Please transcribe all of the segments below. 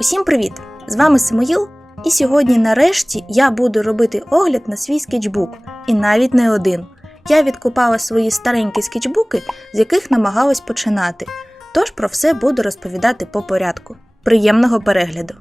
Усім привіт! З вами Самоїл, і сьогодні нарешті я буду робити огляд на свій скетчбук, і навіть не один. Я відкопала свої старенькі скетчбуки, з яких намагалась починати. Тож про все буду розповідати по порядку. Приємного перегляду!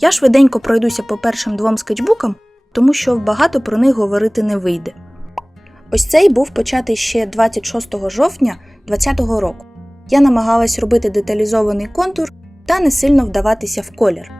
Я швиденько пройдуся по першим двом скетчбукам, тому що багато про них говорити не вийде. Ось цей був початий ще 26 жовтня 2020 року. Я намагалась робити деталізований контур та не сильно вдаватися в колір.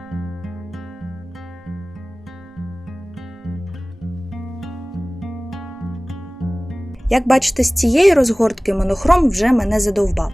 Як бачите, з цієї розгортки монохром вже мене задовбав.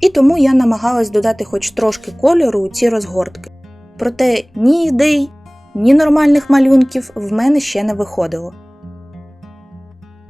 І тому я намагалась додати хоч трошки кольору у ці розгортки. Проте ні ідей, ні нормальних малюнків в мене ще не виходило.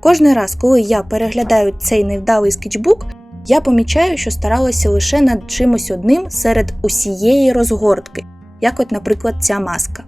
Кожний раз, коли я переглядаю цей невдалий скетчбук, я помічаю, що старалася лише над чимось одним серед усієї розгортки, як от, наприклад, ця маска.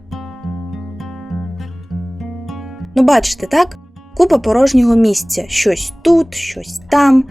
Ну, бачите, так? Купа порожнього місця. Щось тут, щось там.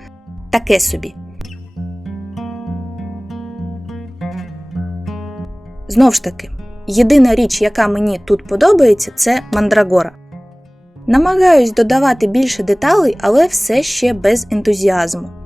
Таке собі. Знов ж таки, єдина річ, яка мені тут подобається, це мандрагора. Намагаюсь додавати більше деталей, але все ще без ентузіазму.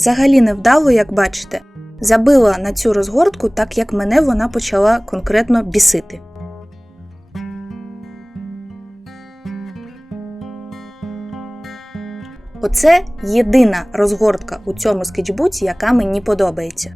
Взагалі невдало, як бачите, забила на цю розгортку, так як мене вона почала конкретно бісити. Оце єдина розгортка у цьому скетчбуці, яка мені подобається.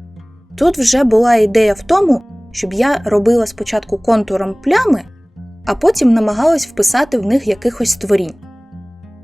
Тут вже була ідея в тому, щоб я робила спочатку контуром плями, а потім намагалась вписати в них якихось створінь.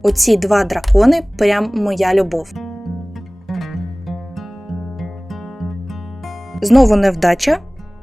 Оці два дракони прям моя любов. Знову невдача,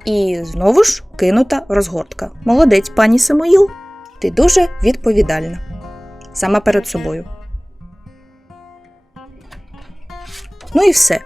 і знову ж кинута розгортка. Молодець, пані Самоїл. Ти дуже відповідальна. Саме перед собою. Ну і все.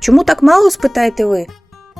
Чому так мало, спитаєте ви?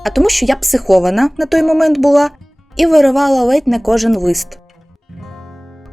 А тому, що я психована на той момент була і виривала ледь не кожен лист.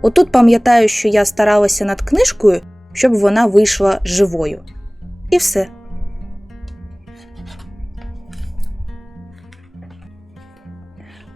Отут пам'ятаю, що я старалася над книжкою, щоб вона вийшла живою. І все.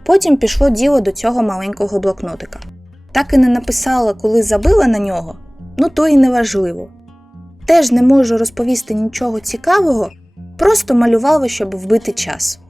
Потім пішло діло до цього маленького блокнотика. Так і не написала, коли забила на нього, ну то і не важливо. Теж не можу розповісти нічого цікавого, просто малювала, щоб вбити час.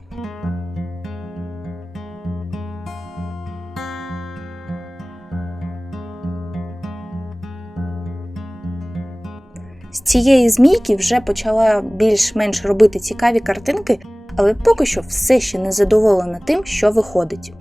З цієї змійки вже почала більш-менш робити цікаві картинки, але поки що все ще не задоволена тим, що виходить.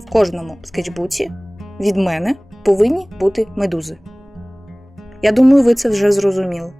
В кожному скетчбуці від мене повинні бути медузи. Я думаю, ви це вже зрозуміли.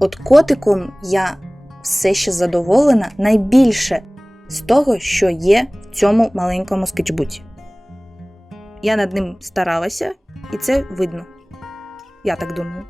От котиком я все ще задоволена найбільше з того, що є в цьому маленькому скетчбуці. Я над ним старалася, і це видно. Я так думаю.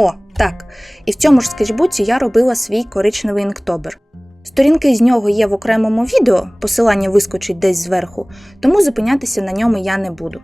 О, так. І в цьому ж скетчбуці я робила свій коричневий інктобер. Сторінки з нього є в окремому відео, посилання вискочить десь зверху, тому зупинятися на ньому я не буду.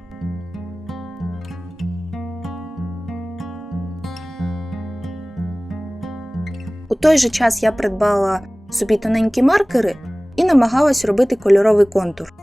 У той же час я придбала собі тоненькі маркери і намагалась робити кольоровий контур.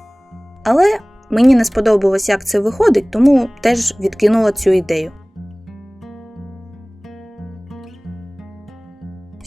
Але мені не сподобалось, як це виходить, тому теж відкинула цю ідею.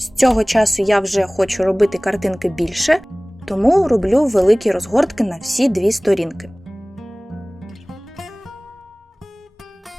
З цього часу я вже хочу робити картинки більше, тому роблю великі розгортки на всі дві сторінки.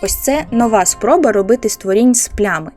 Ось це нова спроба робити створінь з плями.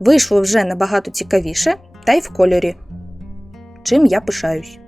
Вийшло вже набагато цікавіше, та й в кольорі. Чим я пишаюсь.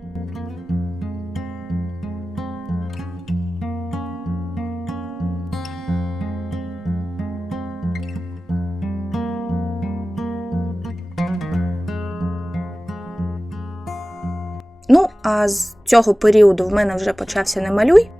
А з цього періоду в мене вже почався не малюй,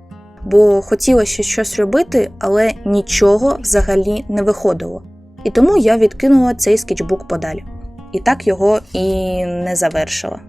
бо хотілося щось робити, але нічого взагалі не виходило. І тому я відкинула цей скетчбук подалі. І так його і не завершила.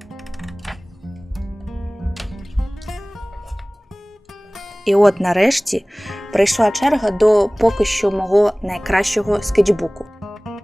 І от нарешті прийшла черга до поки що мого найкращого скетчбуку.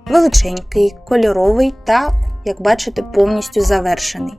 Величенький, кольоровий та, як бачите, повністю завершений.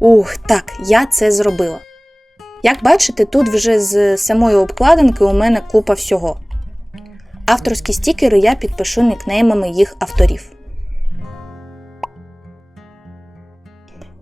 Ух, так, я це зробила. Як бачите, тут вже з самої обкладинки у мене купа всього. Авторські стікери я підпишу нікнеймами їх авторів.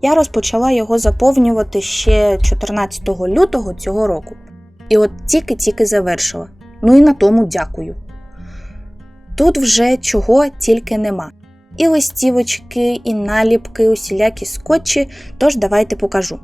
Я розпочала його заповнювати ще 14 лютого цього року. І от тільки-тільки завершила. Ну і на тому дякую. Тут вже чого тільки нема. І листівочки, і наліпки, усілякі скотчі, тож давайте покажу.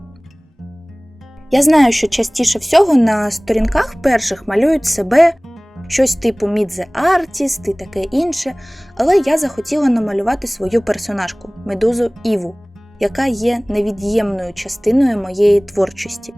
Я знаю, що частіше всього на сторінках перших малюють себе щось типу the Artist і таке інше, але я захотіла намалювати свою персонажку медузу Іву, яка є невід'ємною частиною моєї творчості.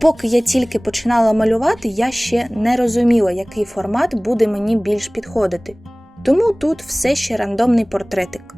Поки я тільки починала малювати, я ще не розуміла, який формат буде мені більш підходити. Тому тут все ще рандомний портретик.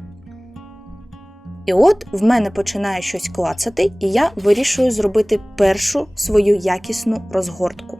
І от в мене починає щось клацати, і я вирішую зробити першу свою якісну розгортку.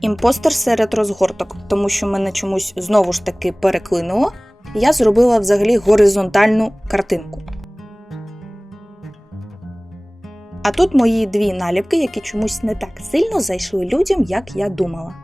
Імпостер серед розгорток, тому що мене чомусь знову ж таки переклинуло, я зробила взагалі горизонтальну картинку. А тут мої дві наліпки, які чомусь не так сильно зайшли людям, як я думала.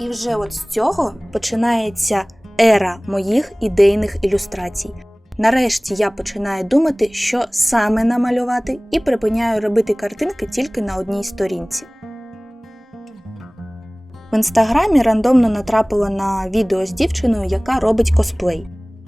І вже от з цього починається ера моїх ідейних ілюстрацій. Нарешті я починаю думати, що саме намалювати, і припиняю робити картинки тільки на одній сторінці. В інстаграмі рандомно натрапила на відео з дівчиною, яка робить косплей.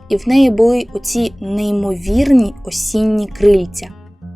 І в неї були оці неймовірні осінні крильця.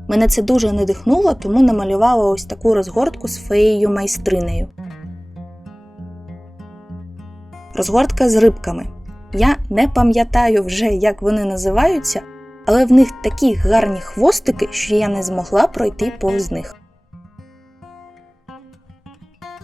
Мене це дуже надихнуло, тому намалювала ось таку розгортку з феєю майстринею. Розгортка з рибками. Я не пам'ятаю вже, як вони називаються, але в них такі гарні хвостики, що я не змогла пройти повз них.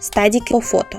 Стадіки по фото.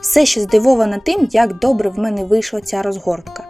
Все ще здивована тим, як добре в мене вийшла ця розгортка.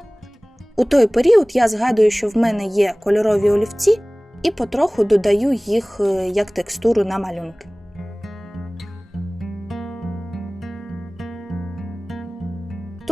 У той період я згадую, що в мене є кольорові олівці, і потроху додаю їх е, як текстуру на малюнки.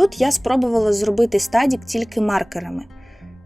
Тут я спробувала зробити стадік тільки маркерами,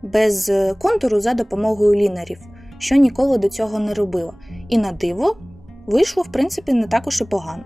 без е, контуру за допомогою лінерів, що ніколи до цього не робила. І на диво вийшло, в принципі, не також і погано.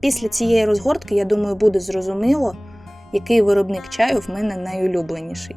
Після цієї розгортки, я думаю, буде зрозуміло, який виробник чаю в мене найулюбленіший.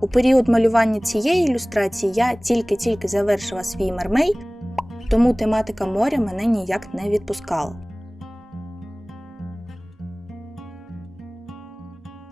У період малювання цієї ілюстрації я тільки-тільки завершила свій мермей, тому тематика моря мене ніяк не відпускала.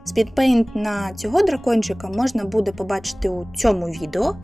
Спідпейнт на цього дракончика можна буде побачити у цьому відео.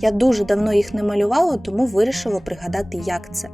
Я дуже давно їх не малювала, тому вирішила пригадати, як це.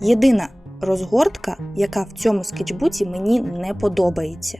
Єдина розгортка, яка в цьому скетчбуці мені не подобається.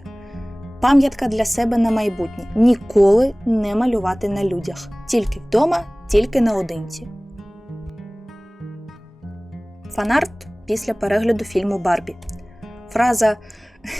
Пам'ятка для себе на майбутнє. Ніколи не малювати на людях. Тільки вдома, тільки наодинці. Фанарт після перегляду фільму Барбі. Фраза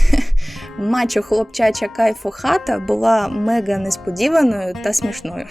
Мачо хлопчача кайфо хата була мега несподіваною та смішною.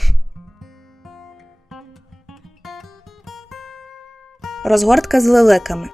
Розгортка з лелеками.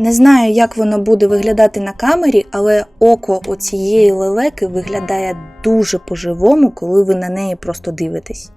Не знаю, як воно буде виглядати на камері, але око оцієї лелеки виглядає дуже по-живому, коли ви на неї просто дивитесь.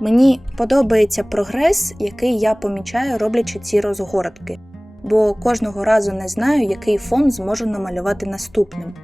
Мені подобається прогрес, який я помічаю, роблячи ці розгородки, бо кожного разу не знаю, який фон зможу намалювати наступним.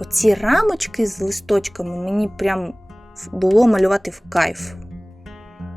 Оці рамочки з листочками мені прям було малювати в кайф.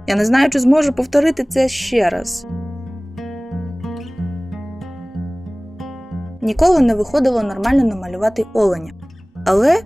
Я не знаю, чи зможу повторити це ще раз. Ніколи не виходило нормально намалювати оленя. Але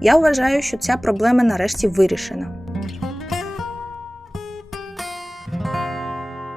Я вважаю, що ця проблема нарешті вирішена.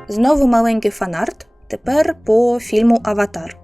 Знову маленький фанарт. Тепер по фільму Аватар.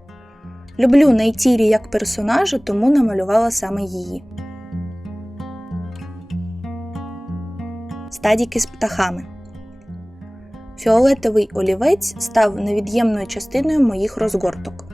Люблю Нейтірі як персонажа, тому намалювала саме її. Стадіки з птахами. Фіолетовий олівець став невід'ємною частиною моїх розгорток.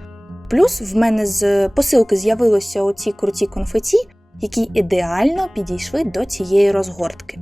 Плюс в мене з посилки з'явилися оці круті конфеті, які ідеально підійшли до цієї розгортки.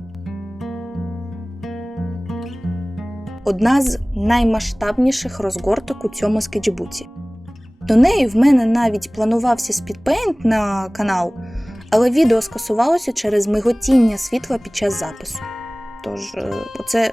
Одна з наймасштабніших розгорток у цьому скетчбуці. До неї в мене навіть планувався спідпейнт на канал, але відео скасувалося через миготіння світла під час запису. Тож, е, це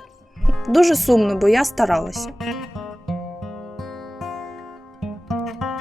дуже сумно, бо я старалася.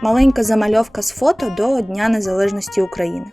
Маленька замальовка з фото до Дня Незалежності України.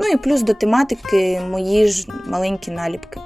Ну і плюс до тематики мої ж маленькі наліпки.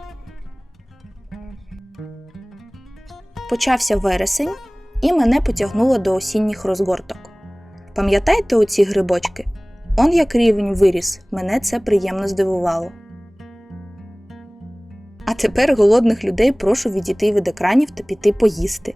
Почався вересень, і мене потягнуло до осінніх розгорток. Пам'ятаєте оці грибочки? Он як рівень виріс, мене це приємно здивувало. А тепер голодних людей прошу відійти від екранів та піти поїсти.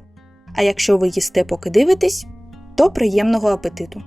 А якщо ви їсте, поки дивитесь, то приємного апетиту.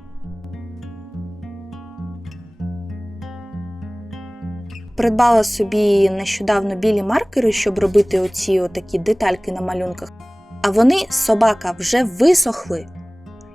Придбала собі нещодавно білі маркери, щоб робити оці отакі детальки на малюнках. А вони, собака, вже висохли.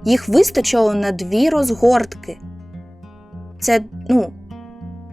Їх вистачило на дві розгортки. Це, ну,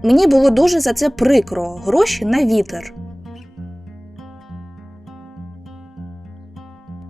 мені було дуже за це прикро. Гроші на вітер.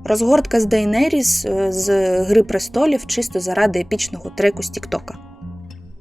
Розгортка з Дейнеріс е, з Гри престолів чисто заради епічного треку з Тіктока.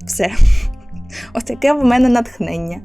Все. Отаке в мене натхнення.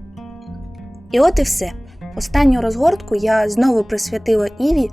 І от і все. Останню розгортку я знову присвятила Іві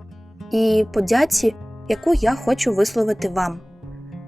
і подяці, яку я хочу висловити вам.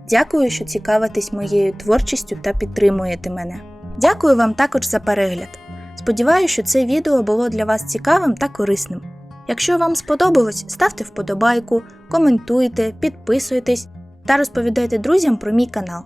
Дякую, що цікавитесь моєю творчістю та підтримуєте мене. Дякую вам також за перегляд. Сподіваюся, що це відео було для вас цікавим та корисним. Якщо вам сподобалось, ставте вподобайку, коментуйте, підписуйтесь та розповідайте друзям про мій канал.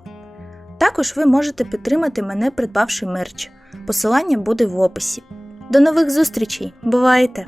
Також ви можете підтримати мене, придбавши мерч. Посилання буде в описі. До нових зустрічей! Бувайте!